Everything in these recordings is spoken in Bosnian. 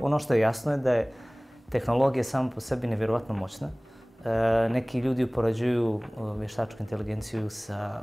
ono što je jasno je da je tehnologija sama po sebi nevjerovatno moćna. E, neki ljudi uporađuju e, vještačku inteligenciju sa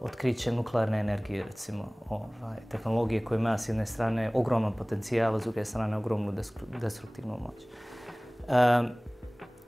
otkrićem nuklearne energije, recimo, ovaj, tehnologije koje ima s jedne strane ogroman potencijal, a s druge strane ogromnu destruktivnu moć. E,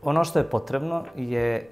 ono što je potrebno je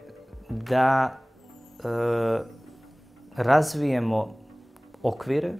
da e, razvijemo okvire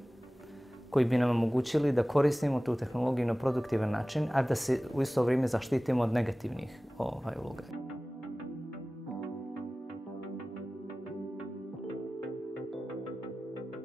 koji bi nam omogućili da koristimo tu tehnologiju na produktivan način, a da se u isto vrijeme zaštitimo od negativnih ovaj, uloga.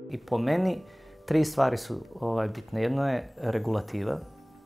I po meni tri stvari su ovaj, bitne. Jedno je regulativa.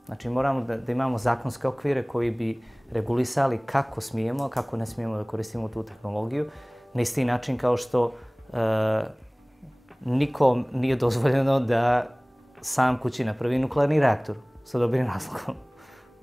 Znači moramo da, da imamo zakonske okvire koji bi regulisali kako smijemo, kako ne smijemo da koristimo tu tehnologiju. Na isti način kao što uh, nikom nije dozvoljeno da sam kući napravi nuklearni reaktor sa dobrim razlogom.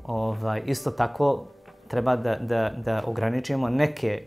Ovaj, isto tako treba da, da, da ograničimo neke,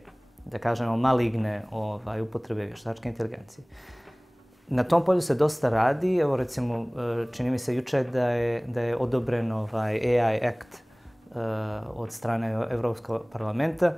da kažemo, maligne ovaj, upotrebe vještačke inteligencije. Na tom polju se dosta radi, evo recimo, e, čini mi se juče da je, da je odobren ovaj AI Act uh, od strane Evropskog parlamenta,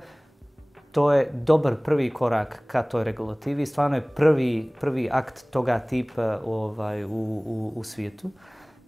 to je dobar prvi korak ka toj regulativi. Stvarno je prvi, prvi akt toga tipa ovaj, u, u, u svijetu.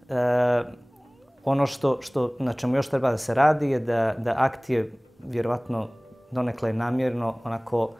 E, ono što, što, na čemu još treba da se radi je da, da akt je vjerovatno donekle namjerno onako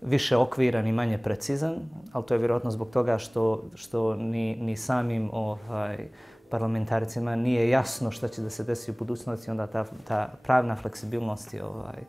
više okviran i manje precizan, ali to je vjerovatno zbog toga što, što ni, ni samim ovaj, parlamentaricima nije jasno što će da se desi u budućnosti, onda ta, ta pravna fleksibilnost je ovaj,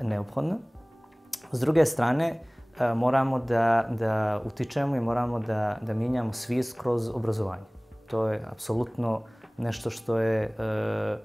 neophodna. S druge strane, e, moramo da, da utičemo i moramo da, da minjamo svijest kroz obrazovanje. To je apsolutno nešto što je, e,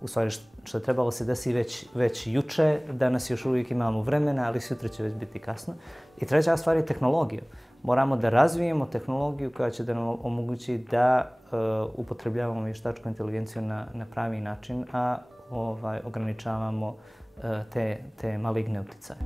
u stvari što je trebalo se desi već, već juče, danas još uvijek imamo vremena, ali sutra će već biti kasno. I treća stvar je tehnologija. Moramo da razvijemo tehnologiju koja će da nam omogući da uh, upotrebljavamo vještačku inteligenciju na, na pravi način, a ovaj, ograničavamo uh, E, te, te maligne uticaje.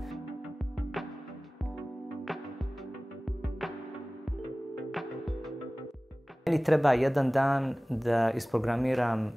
Meni treba jedan dan da isprogramiram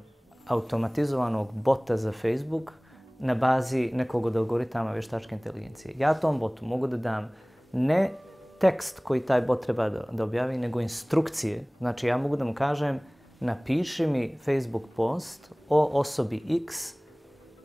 automatizovanog bota za Facebook na bazi nekog od algoritama vještačke inteligencije. Ja tom botu mogu da dam ne tekst koji taj bot treba da, da objavi, nego instrukcije. Znači ja mogu da mu kažem napiši mi Facebook post o osobi X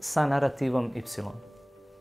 sa narativom Y.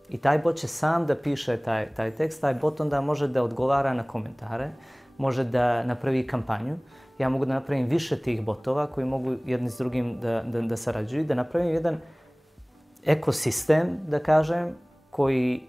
I taj bot će sam da piše taj, taj tekst, taj bot onda može da odgovara na komentare, može da napravi kampanju. Ja mogu da napravim više tih botova koji mogu jedni s drugim da, da, da sarađuju, da napravim jedan ekosistem, da kažem, koji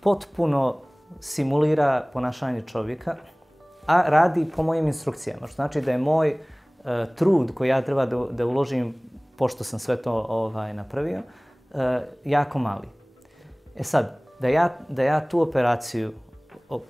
potpuno simulira ponašanje čovjeka, a radi po mojim instrukcijama. Što znači da je moj uh, trud koji ja treba da, da uložim pošto sam sve to ovaj napravio, uh, jako mali. E sad, da ja, da ja tu operaciju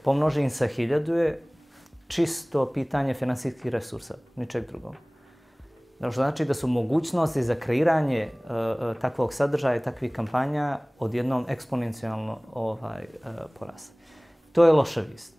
pomnožim sa hiljadu je čisto pitanje finansijskih resursa, ničeg drugog. Znači da su mogućnosti za kreiranje e, e, takvog sadržaja i takvih kampanja odjednom eksponencijalno ovaj, e, porasle. To je loša vist.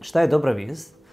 Šta je dobra vist?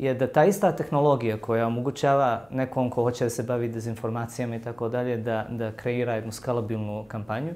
je da ta ista tehnologija koja omogućava nekom ko hoće da se bavi dezinformacijama i tako dalje, da, da kreira jednu skalabilnu kampanju,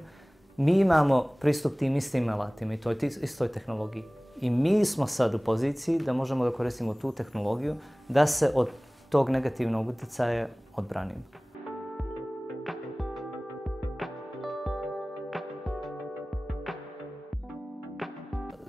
mi imamo pristup tim istim alatima i toj istoj tehnologiji. I mi smo sad u poziciji da možemo da koristimo tu tehnologiju da se od tog negativnog utjecaja odbranimo.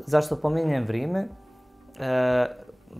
Zašto pominjem vrijeme? E,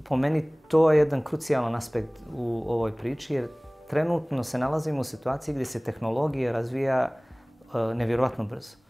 po meni to je jedan krucijalan aspekt u ovoj priči, jer trenutno se nalazimo u situaciji gdje se tehnologija razvija e, nevjerovatno brzo.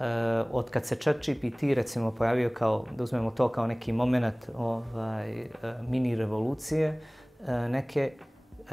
Uh, od kad se ChatGPT recimo pojavio kao, da uzmemo to kao neki moment ovaj, uh, mini revolucije, uh, neke uh,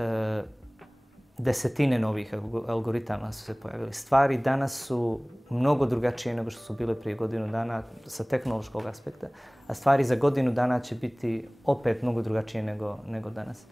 desetine novih algoritama su se pojavili. Stvari danas su mnogo drugačije nego što su bile prije godinu dana sa tehnološkog aspekta, a stvari za godinu dana će biti opet mnogo drugačije nego, nego danas.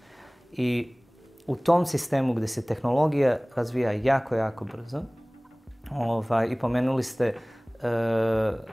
I u tom sistemu gdje se tehnologija razvija jako, jako brzo, ovaj, i pomenuli ste e,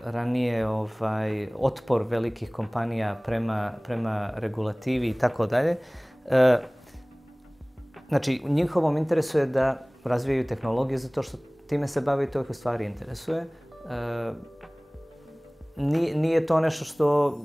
ranije ovaj, otpor velikih kompanija prema, prema regulativi i tako dalje, eh, znači, u njihovom interesu je da razvijaju tehnologije zato što time se bavi i to ih u stvari interesuje. Eh, e, nije, nije to nešto što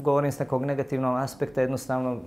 govorim s nekog negativnog aspekta, jednostavno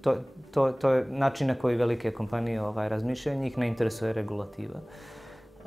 to, to, to je način na koji velike kompanije ovaj, razmišljaju, njih ne interesuje regulativa.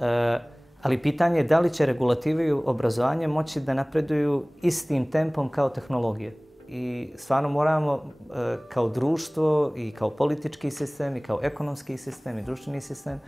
Eh, ali pitanje je da li će regulative i obrazovanje moći da napreduju istim tempom kao tehnologije. I stvarno moramo eh, kao društvo i kao politički sistem i kao ekonomski sistem i društveni sistem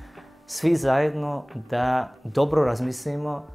svi zajedno da dobro razmislimo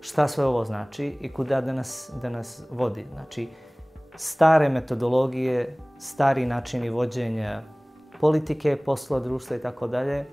šta sve ovo znači i kuda da nas, da nas vodi. Znači, stare metodologije, stari načini vođenja politike, posla, društva i tako dalje,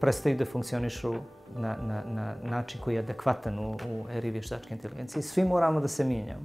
prestaju da funkcionišu na, na, na način koji je adekvatan u, u eri vještačke inteligencije. Svi moramo da se mijenjamo.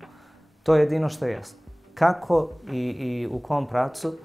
To je jedino što je jasno. Kako i, i u kom pracu,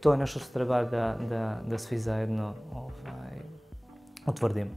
to je nešto što treba da, da, da svi zajedno ovaj, utvrdimo.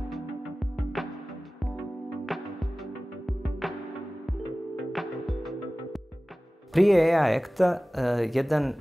Prije AI Acta, uh, jedan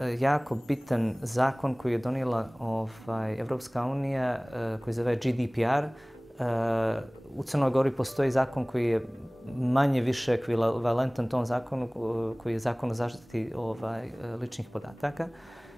Eh, jako bitan zakon koji je donijela ovaj, Evropska unija, eh, koji zove GDPR, uh, eh, u Crnoj Gori postoji zakon koji je manje više ekvivalentan tom zakonu, koji je zakon o zaštiti ovaj, ličnih podataka.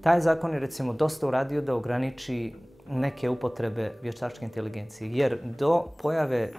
Taj zakon je recimo dosta uradio da ograniči neke upotrebe vještačke inteligencije, jer do pojave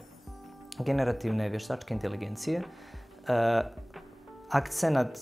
generativne vještačke inteligencije akcenat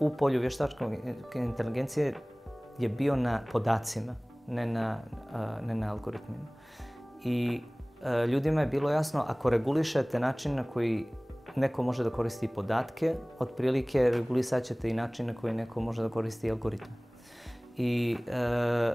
u polju vještačkog inteligencije je bio na podacima, ne na, ne na algoritmima. I ljudima je bilo jasno, ako regulišete način na koji neko može da koristi podatke, otprilike regulisat ćete i način na koji neko može da koristi algoritme. I e,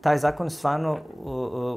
taj zakon stvarno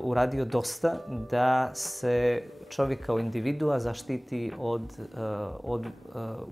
uradio dosta da se čovjek kao individua zaštiti od, eh, od eh,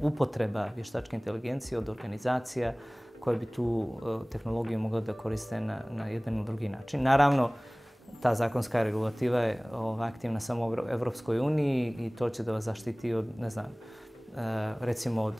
upotreba vještačke inteligencije, od organizacija koje bi tu eh, tehnologiju mogla da koriste na, na jedan ili drugi način. Naravno, ta zakonska regulativa je aktivna samo u Evropskoj uniji i to će da vas zaštiti od, ne znam, recimo od,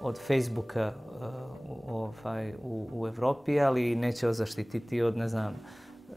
od Facebooka uh, ovaj, u, u Evropi, ali neće vas zaštititi od, ne znam,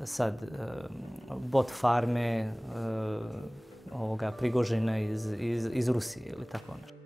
sad uh, bot farme, uh, ovoga Prigožina iz, iz, iz Rusije ili tako nešto.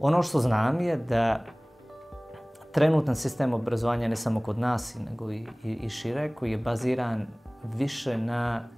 Ono što znam je da trenutan sistem obrazovanja ne samo kod nas, nego i, i, i šire, koji je baziran više na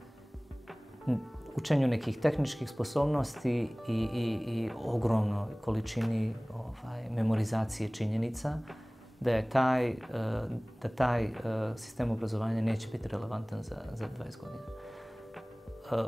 učenju nekih tehničkih sposobnosti i, i, i ogromnoj količini ovaj, memorizacije činjenica, da je taj, eh, da taj eh, sistem obrazovanja neće biti relevantan za, za 20 godina. Eh,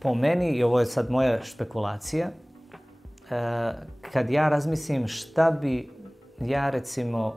po meni, i ovo je sad moja špekulacija, kad ja razmislim šta bi ja recimo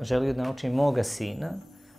želio da naučim moga sina,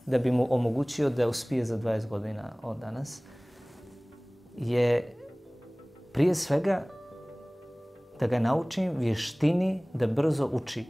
da bi mu omogućio da uspije za 20 godina od danas, je prije svega da ga naučim vještini da brzo uči.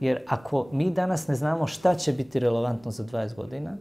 Jer ako mi danas ne znamo šta će biti relevantno za 20 godina,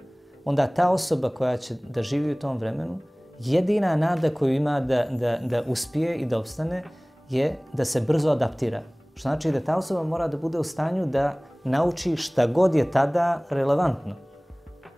onda ta osoba koja će da živi u tom vremenu, jedina nada koju ima da, da, da uspije i da obstane je da se brzo adaptira. Što znači da ta osoba mora da bude u stanju da nauči šta god je tada relevantno.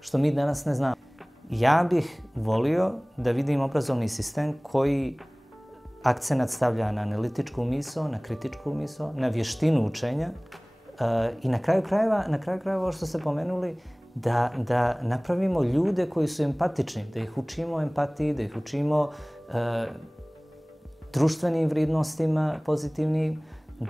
Što mi danas ne znamo. Ja bih volio da vidim obrazovni sistem koji akcenat stavlja na analitičku misao, na kritičku misao, na vještinu učenja e, i na kraju krajeva, na kraju krajeva ovo što ste pomenuli, da, da napravimo ljude koji su empatični, da ih učimo empatiji, da ih učimo e, društvenim vrednostima pozitivnim,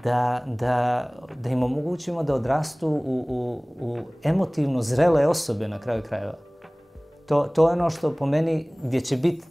da, da, da im omogućimo da odrastu u, u, u emotivno zrele osobe na kraju krajeva. To, to je ono što po meni gdje će biti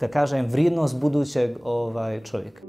da kažem, vrijednost budućeg ovaj, čovjeka.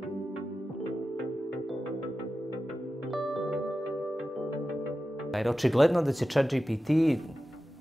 Jer očigledno da će ChatGPT,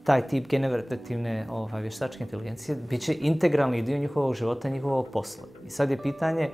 taj tip generativne ovaj, vještačke inteligencije, bit će integralni dio njihovog života, njihovog posla. I sad je pitanje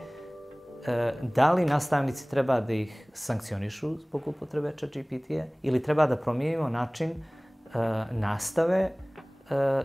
e, da li nastavnici treba da ih sankcionišu zbog upotrebe ChatGPT-a ili treba da promijenimo način e, nastave e,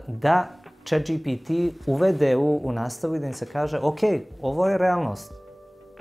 da ChatGPT uvede u, u nastavu i da im se kaže ok, ovo je realnost.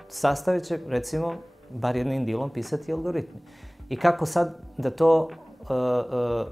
Sastavit će, recimo, bar jednim dilom pisati algoritmi. I kako sad da to uh, uh,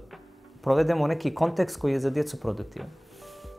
provedemo u neki kontekst koji je za djecu produktivan.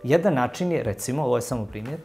Jedan način je, recimo, ovo je samo primjer,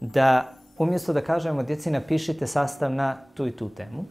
da umjesto da kažemo djeci napišite sastav na tu i tu temu,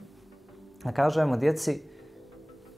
da kažemo djeci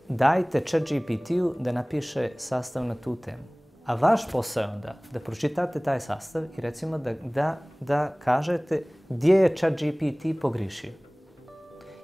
dajte chat GPT-u da napiše sastav na tu temu. A vaš posao je onda da pročitate taj sastav i recimo da, da, da kažete gdje je chat GPT pogrišio.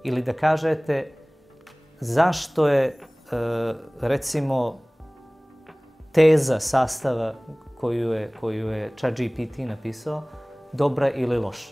Ili da kažete zašto je, e, recimo, teza sastava koju je, koju je chat GPT napisao dobra ili loša.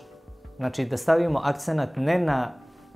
Znači da stavimo akcenat ne na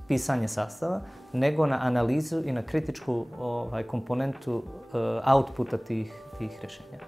pisanje sastava, nego na analizu i na kritičku ovaj, komponentu e, outputa tih, tih rješenja.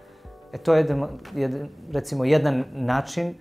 E to je jedan, recimo jedan način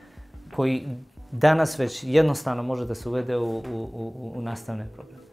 koji danas već jednostavno može da se uvede u, u, u, u nastavne programe.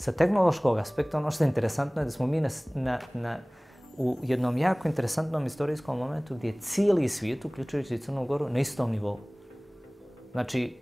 Sa tehnološkog aspekta, ono što je interesantno je da smo mi na, na, na, u jednom jako interesantnom istorijskom momentu gdje je cijeli svijet, uključujući i Crnu Goru, na istom nivou. Znači,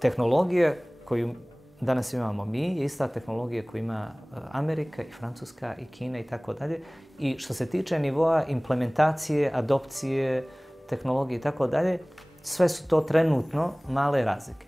tehnologije koju danas imamo mi je ista tehnologija koju ima e, Amerika i Francuska i Kina i tako dalje. I što se tiče nivoa implementacije, adopcije, tehnologije i tako dalje, sve su to trenutno male razlike.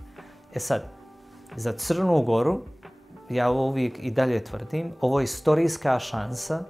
E sad, za Crnu Goru, ja ovo uvijek i dalje tvrdim, ovo je istorijska šansa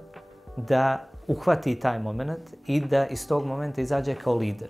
da uhvati taj moment i da iz tog momenta izađe kao lider.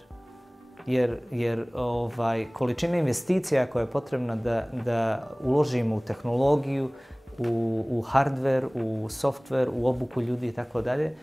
Jer, jer ovaj, količina investicija koja je potrebna da, da uložimo u tehnologiju, u, u hardware, u software, u obuku ljudi i tako dalje,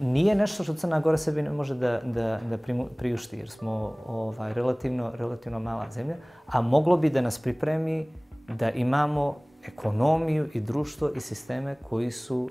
nije nešto što Crna Gora sebi ne može da, da, da priušti, jer smo ovaj, relativno, relativno mala zemlja, a moglo bi da nas pripremi da imamo ekonomiju i društvo i sisteme koji su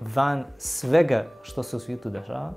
van svega što se u svijetu dešava.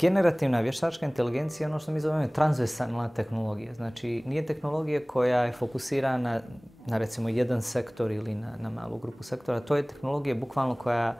Generativna vještačka inteligencija je ono što mi zovemo transversalna tehnologija. Znači, nije tehnologija koja je fokusirana na recimo jedan sektor ili na, na malu grupu sektora. To je tehnologija bukvalno koja,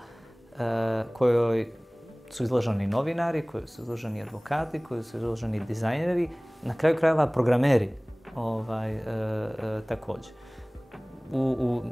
uh, kojoj su izloženi novinari, koji su izloženi advokati, koji su izloženi dizajneri, na kraju krajeva programeri ovaj, e, e, također u, u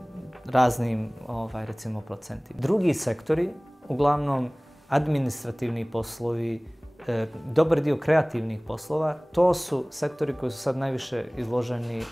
raznim ovaj, recimo procentima. Drugi sektori, uglavnom administrativni poslovi, e, dobar dio kreativnih poslova, to su sektori koji su sad najviše izloženi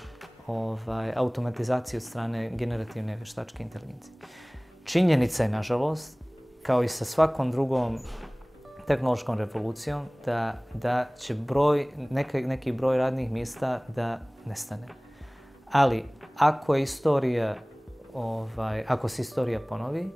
ovaj, automatizaciji od strane generativne veštačke inteligencije. Činjenica je, nažalost, kao i sa svakom drugom tehnološkom revolucijom, da, da će broj, neka, neki broj radnih mjesta da nestane. Ali, ako je istorija, ovaj, ako se istorija ponovi,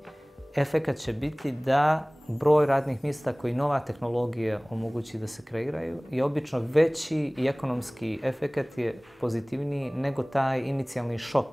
efekat će biti da broj radnih mjesta koji nova tehnologija omogući da se kreiraju i obično veći i ekonomski efekat je pozitivniji nego taj inicijalni šok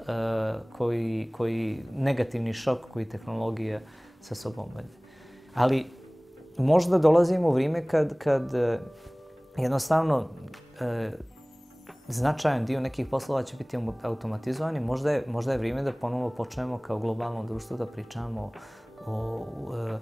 uh, koji, koji, negativni šok koji tehnologija sa sobom vede. Ali možda dolazimo u vrijeme kad, kad e, jednostavno uh, značajan dio nekih poslova će biti automatizovani. Možda je, možda je vrijeme da ponovo počnemo kao globalno društvo da pričamo o, o e,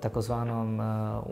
takozvanom e,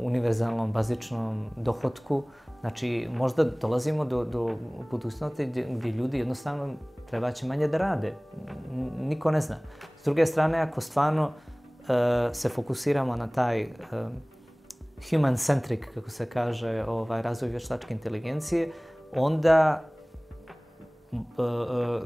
univerzalnom, bazičnom dohodku. Znači, možda dolazimo do, do budućnosti gdje, gdje ljudi jednostavno treba će manje da rade. Niko ne zna. S druge strane, ako stvarno e, se fokusiramo na taj human-centric, kako se kaže, ovaj, razvoj vještačke inteligencije, onda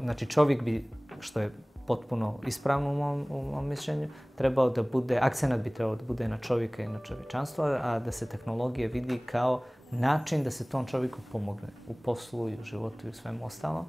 znači čovjek bi, što je potpuno ispravno u mom, u mom mišljenju, trebao da bude, akcenat bi trebao da bude na čovjeka i na čovječanstvo, a da se tehnologija vidi kao način da se tom čovjeku pomogne u poslu i u životu i u svemu ostalom.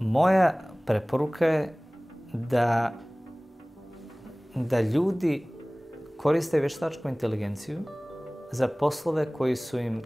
Moja preporuka je da, da ljudi koriste veštačku inteligenciju za poslove koji su im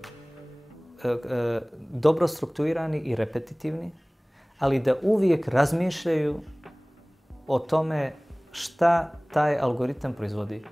E, e, dobro strukturirani i repetitivni, ali da uvijek razmišljaju o tome šta taj algoritam proizvodi.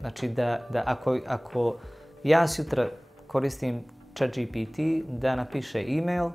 Znači da, da ako, ako ja sutra koristim ChatGPT da napiše e-mail,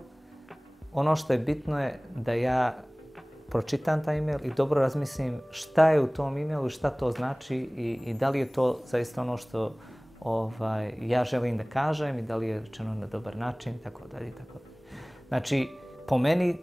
ono što je bitno je da ja pročitam taj e-mail i dobro razmislim šta je u tom e-mailu, šta to znači i, i da li je to zaista ono što ovaj, ja želim da kažem i da li je rečeno na dobar način, tako dalje, tako dalje. Znači, po meni,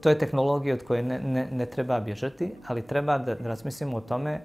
to je tehnologija od koje ne, ne, ne treba bježati, ali treba da razmislimo o tome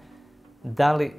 da li,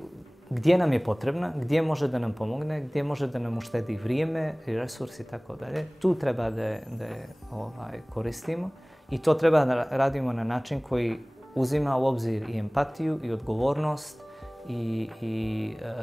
gdje nam je potrebna, gdje može da nam pomogne, gdje može da nam uštedi vrijeme i i tako dalje. Tu treba da je, da je ovaj, koristimo i to treba da radimo na način koji uzima u obzir i empatiju i odgovornost i, i e,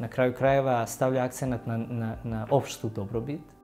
na kraju krajeva stavlja akcenat na, na, na opštu dobrobit.